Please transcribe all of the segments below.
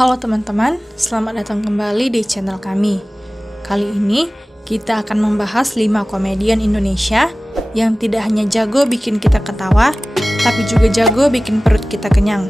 Halo teman-teman, selamat datang kembali di channel kami. Kali ini kita akan membahas 5 komedian Indonesia yang tidak hanya jago bikin kita ketawa, tapi juga jago bikin perut kita kenyang.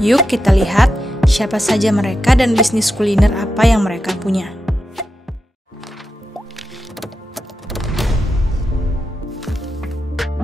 Yuk kita lihat siapa saja mereka dan bisnis kuliner apa yang mereka punya.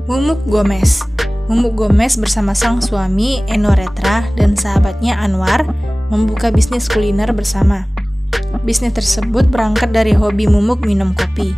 Mumuk Gomez Mumuk Gomez bersama sang suami Eno Retra dan sahabatnya Anwar membuka bisnis kuliner bersama. Bisnis tersebut berangkat dari hobi Mumuk minum kopi.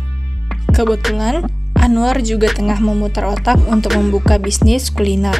Kebetulan, Anwar juga tengah memutar otak untuk membuka bisnis kuliner.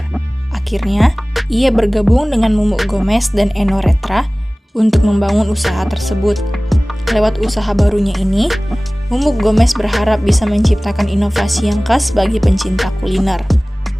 Akhirnya, ia bergabung dengan Mumuk Gomez dan Eno Retra untuk membangun usaha tersebut. Lewat usaha barunya ini, Mumuk Gomez berharap bisa menciptakan inovasi yang khas bagi pencinta kuliner.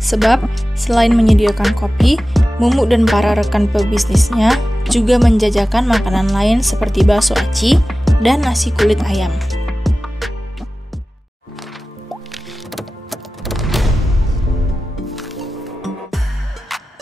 Sebab, selain menyediakan kopi, Mumuk dan para rekan pebisnisnya juga menjajakan makanan lain seperti bakso aci dan nasi kulit ayam.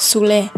Sule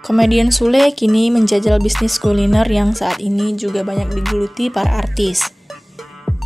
Komedian Sule kini menjajal bisnis kuliner yang saat ini juga banyak digeluti para artis.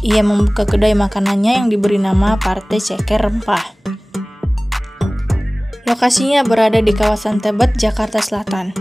Ia membuka kedai makanannya yang diberi nama Partai Ceker Rempah. Lokasinya berada di kawasan Tebet, Jakarta Selatan.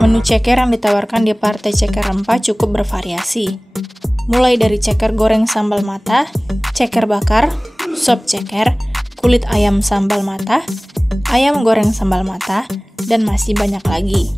Menu ceker yang ditawarkan di Partai Ceker Rempah cukup bervariasi. Mulai dari ceker goreng sambal mata, ceker bakar, sop ceker, kulit ayam sambal mata, ayam goreng sambal mata, dan masih banyak lagi.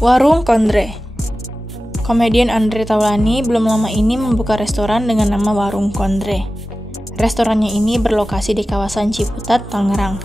Warung Kondre Komedian Andre Taulani belum lama ini membuka restoran dengan nama Warung Kondre. Restorannya ini berlokasi di kawasan Ciputat, Tangerang.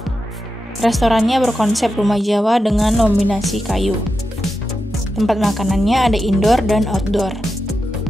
Restorannya berkonsep rumah Jawa dengan nominasi kayu. Tempat makanannya ada indoor dan outdoor.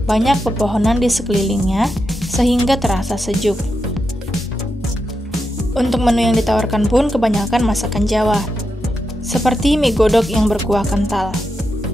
Banyak pepohonan di sekelilingnya, sehingga terasa sejuk. Untuk menu yang ditawarkan pun kebanyakan masakan Jawa, seperti mie godok yang berkuah kental.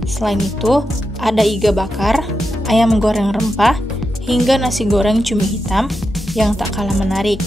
Selain itu, ada iga bakar, ayam goreng rempah, hingga nasi goreng cumi hitam yang tak kalah menarik.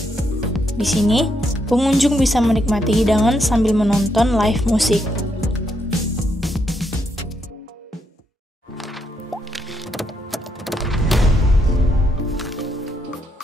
Di sini, pengunjung bisa menikmati hidangan sambil menonton live musik.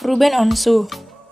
Ruben Onsu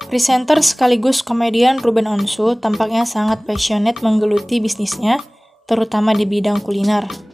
Presenter sekaligus komedian Ruben Onsu tampaknya sangat passionate menggeluti bisnisnya, terutama di bidang kuliner.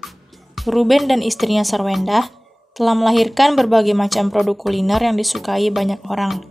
Ruben dan istrinya Sarwenda telah melahirkan berbagai macam produk kuliner yang disukai banyak orang.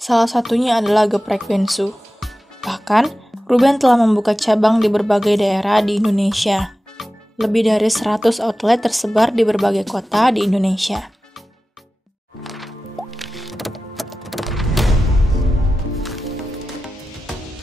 Salah satunya adalah geprek bensu. Bahkan, Ruben telah membuka cabang di berbagai daerah di Indonesia. Lebih dari 100 outlet tersebar di berbagai kota di Indonesia.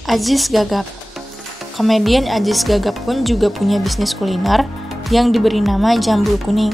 Aziz Gagap Komedian Aziz Gagap pun juga punya bisnis kuliner yang diberi nama Jambul Kuning.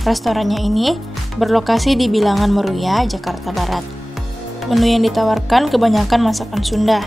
Restorannya ini berlokasi di Bilangan Meruya, Jakarta Barat. Menu yang ditawarkan kebanyakan masakan Sunda.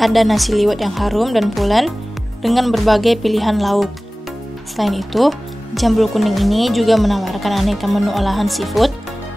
Ada nasi liwet yang harum dan pulen dengan berbagai pilihan lauk. Selain itu, Jambul Kuning ini juga menawarkan aneka menu olahan seafood,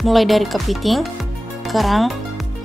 mulai dari kepiting, kerang,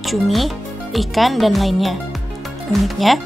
cumi, ikan, dan lainnya. Uniknya,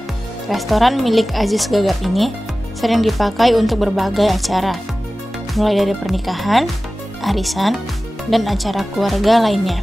restoran milik Aziz Gagap ini sering dipakai untuk berbagai acara, mulai dari pernikahan, arisan, dan acara keluarga lainnya.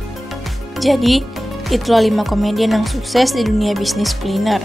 Jadi, itulah 5 komedian yang sukses di dunia bisnis kuliner.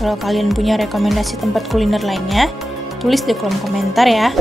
Kalau kalian punya rekomendasi tempat kuliner lainnya, tulis di kolom komentar ya.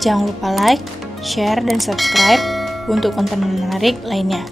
Jangan lupa like, share, dan subscribe untuk konten menarik lainnya.